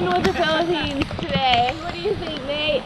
done with the Philippines today. What do you think, Nate?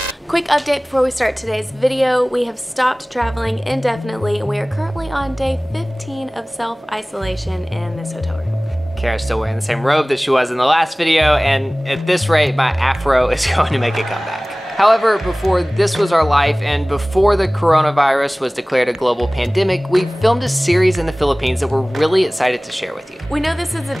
Quick update before we start today's video. We have stopped traveling indefinitely and we are currently on day 15 of self-isolation in this hotel room. Kara's still wearing the same robe that she was in the last video, and at this rate, my afro is going to make a comeback. However, before this was our life and before the coronavirus was declared a global pandemic, we filmed a series in the Philippines that we're really excited to share with you. We know this is a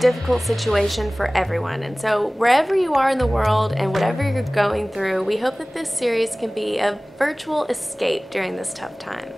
difficult situation for everyone, and so wherever you are in the world and whatever you're going through, we hope that this series can be a virtual escape during this tough time.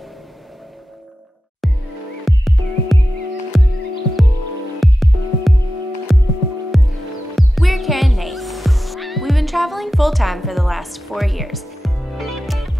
Traveling full-time for the last four years.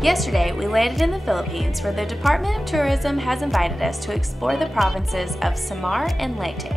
Yesterday, we landed in the Philippines where the Department of Tourism has invited us to explore the provinces of Samar and Leyte.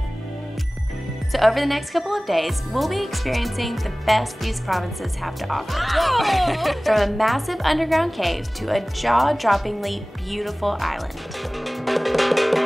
So over the next couple of days, we'll be experiencing the best these provinces have to offer. From a massive underground cave to a jaw-droppingly beautiful island.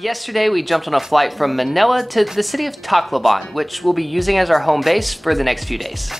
Yesterday, we jumped on a flight from Manila to the city of Tacloban, which we'll be using as our home base for the next few days.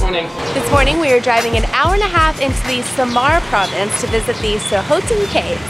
Morning. This morning, we are driving an hour and a half into the Samar province to visit the Sohoton Caves.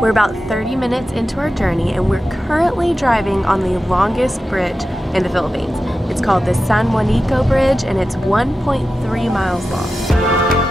We're about 30 minutes into our journey and we're currently driving on the longest bridge in the Philippines. It's called the San Juanico Bridge and it's 1.3 miles long.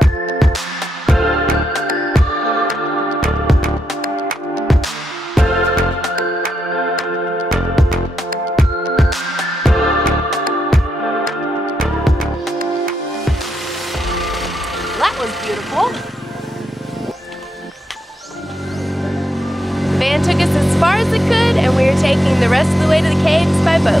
Way to the caves by boat.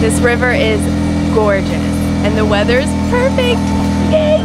This river is gorgeous and the weather's perfect. Yay!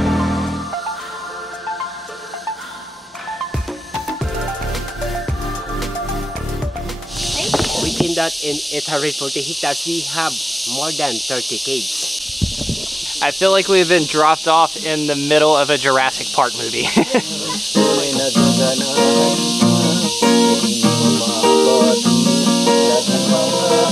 Within that in 840 hectares, we have more than 30 caves. I feel like we've been dropped off in the middle of a Jurassic Park movie.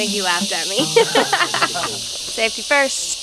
think he laughed at me. Safety first.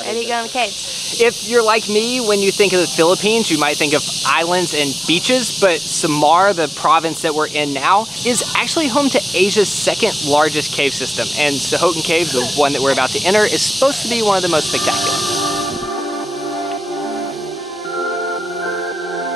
Ready to go in the caves. If you're like me, when you think of the Philippines, you might think of islands and beaches, but Samar, the province that we're in now, is actually home to Asia's second largest cave system. And Sohoton Cave, the one that we're about to enter, is supposed to be one of the most spectacular.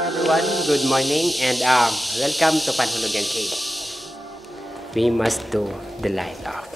Everyone, good morning and um, welcome to Panhulugan Cave. We must do the light off.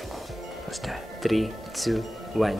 What's that? Three, two, one.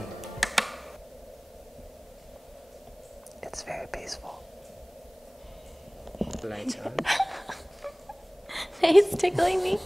It's very peaceful. Lights on. He's tickling me.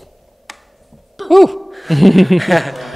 Get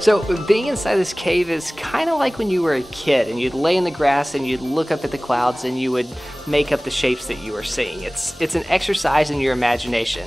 So being inside this cave is kind of like when you were a kid and you'd lay in the grass and you'd look up at the clouds and you would make up the shapes that you were seeing. It's, it's an exercise in your imagination.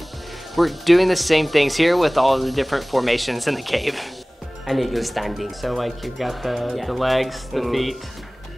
We're doing the same things here with all the different formations in the cave. I need you standing. So like you've got the, Yeah. the legs, the Mm. feet.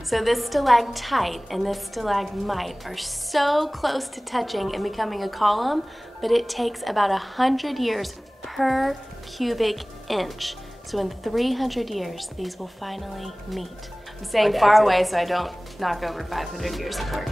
So this stalactite and this stalagmite are so close to touching and becoming a column, but it takes about a hundred years per cubic inch. So in 300 years, these will finally meet. I'm staying Okay, far away so I don't knock over 500 years of work.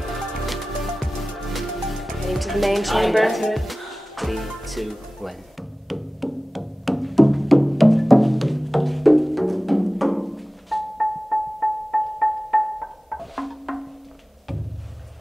Heading to the main chamber. Three, two, one.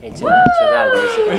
It's natural music.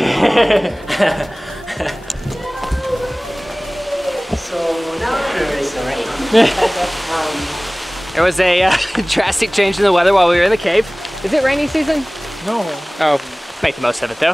so now there is a rain. um, There was a uh, drastic change in the weather while we were in the cave. Is it rainy season? No. Oh, make the most of it though.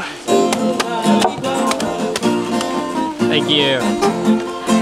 Thank you.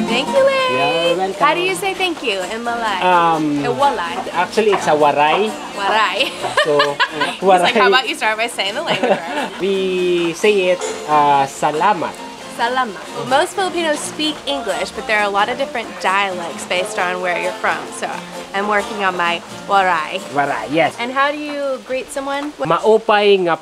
Thank you, Larry. you're. How do you say thank you in Malay? Um, in Walay. actually, it's a warai. Waray. So, He's like, how about you start by saying the language right? we say it uh, salamat. Salamat. Most Filipinos speak English, but there are a lot of different dialects based on where you're from. So I'm working on my waray. Waray, yes. And how do you greet someone? Maupay nga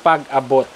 pag-abot.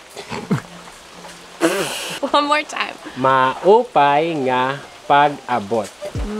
One more time. Maupay nga pag-abot.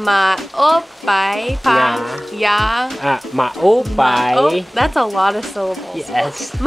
Maopay pag ya. Ah, maupay. Oh, that's a lot of syllables. Yes.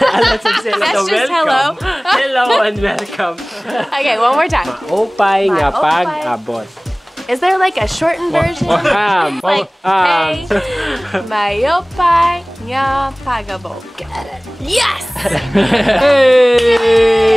That's That's just hello. hello and welcome. Okay, one more time. Maupay nga pag-abot. Is there like a shortened version? Um, like, um, hey, mayopay nga pagabo. Yes! hey!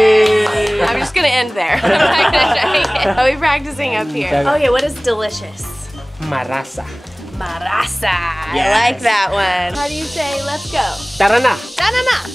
I'm just gonna end there. I'm not gonna try again. Are we practicing up here? Okay. Okay, what is delicious? Marasa. Marasa. I like that one. How do you say let's go? Tara na! Tanana!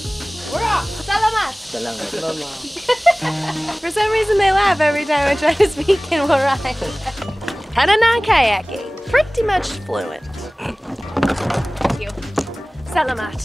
We're off! Salamat! For some reason they laugh every time I try to speak in Waray. Tanana kayaking. Pretty much fluent. Thank you. Salamat.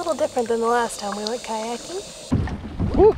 A little different than the last time we went kayaking.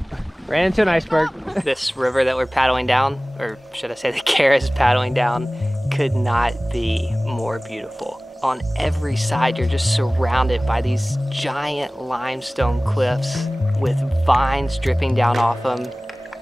Ran into an iceberg. this river that we're paddling down, or should I say the Kara is paddling down, could not be more beautiful. On every side, you're just surrounded by these giant limestone cliffs with vines dripping down off them.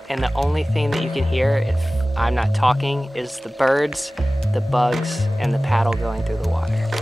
And the only thing that you can hear, if I'm not talking, is the birds, the bugs, and the paddle going through the water.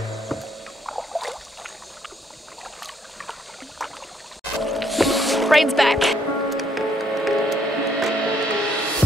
Rain's back.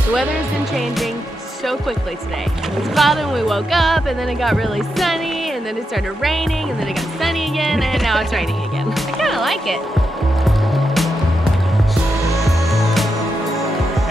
The weather has been changing so quickly today. It was cloudy when we woke up, and then it got really sunny, and then it started raining, and then it got sunny again, and now it's raining again. I kind of like it.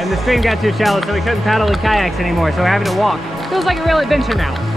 And the stream got too shallow, so we couldn't paddle in kayaks anymore, so we're having to walk. Feels like a real adventure now.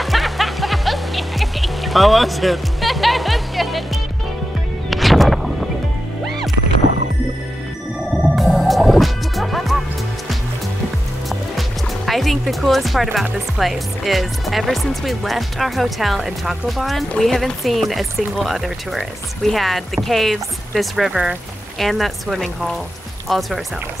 I think the coolest part about this place is ever since we left our hotel in Tacloban, we haven't seen a single other tourist. We had the caves, this river, and that swimming hole all to ourselves.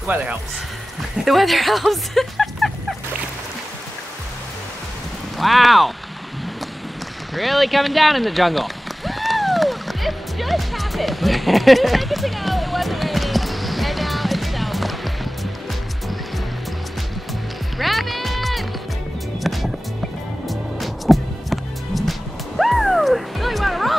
The weather helps. The weather helps. Wow! Really coming down in the jungle. This just happened. Two seconds ago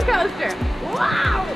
like we're on a roller coaster. Wow!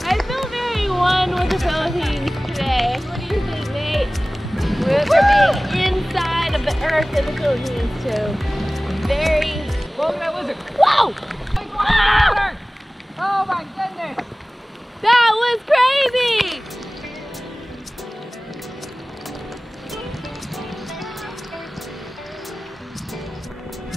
I feel very one with the Philippines today. What do you think, Nate? We're we're being inside of the earth in the Philippines too. Very. Look at that lizard. Whoa! Wow! Oh my goodness! That was crazy!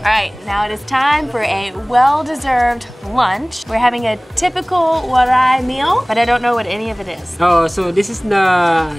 All right, now it is time for a well-deserved lunch. We're having a typical Waray meal, but I don't know what any of it is. Oh, so this is the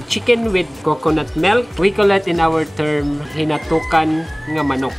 chicken with coconut milk. We call it in our term hinatukan nga manok.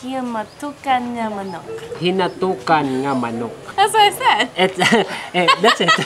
Himatukan nga manok. Hinatukan nga manok. That's what I said. It's, eh, that's it.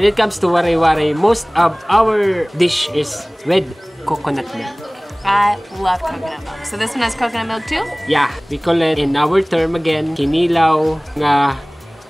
when it comes to waray, most of our dish is with coconut milk. I love coconut milk. So this one has coconut milk too? Yeah, we call it in our term again, kinilaw nga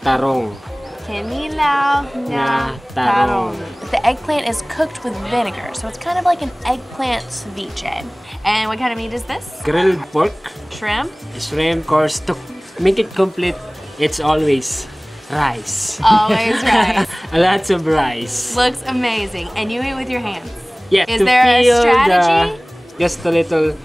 tarong. Kinilaw Na na tarong. The eggplant is cooked with vinegar, so it's kind of like an eggplant ceviche. And what kind of meat is this? Grilled pork, Shrimp? shrimp, course, to make it complete, it's always rice. Always right. Lots of rice. Looks amazing. And you eat with your hands. Yeah, Is there a strategy? The, just a little,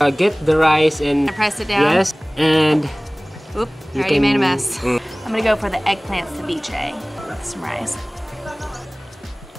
uh, get the rice and I press it down? yes, and Oop, You already made a mess. mm. I'm gonna go for the eggplant ceviche with some rice.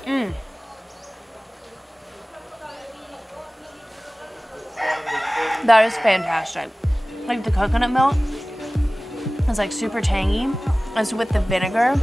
Mmm. That is fantastic. Like the coconut milk is like super tangy. It's with the vinegar.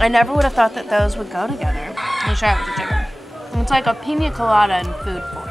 I never would have thought that those would go together. Let's try it with the chicken. It's like a pina colada in food form.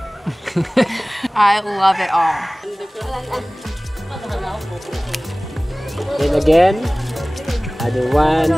I love it all. then again, other one.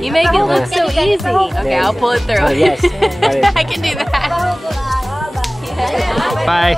You make it look so easy. Okay, I'll pull it through. Oh yes. I can do that. Bye.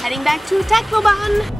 Heading back to Tacloban.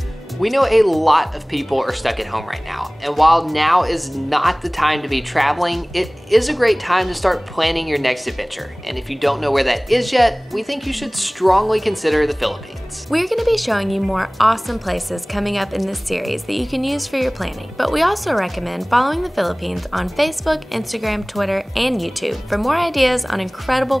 We know a lot of people are stuck at home right now, and while now is not the time to be traveling, it is a great time to start planning your next adventure. And if you don't know where that is yet, we think you should strongly consider the Philippines. We're going to be showing you more awesome places coming up in this series that you can use for your planning, but we also recommend following the Philippines on Facebook, Instagram, Twitter, and YouTube for more ideas on incredible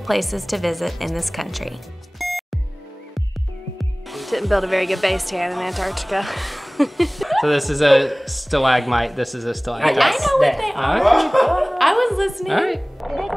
places to visit in this country. Didn't build a very good base tan in Antarctica. So this is a stalagmite. This is a stalagmite. yes, I know what that. they All are. right. I was listening. All right. Really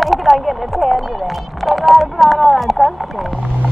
banking on getting a tan today. So glad I put on all that sunscreen.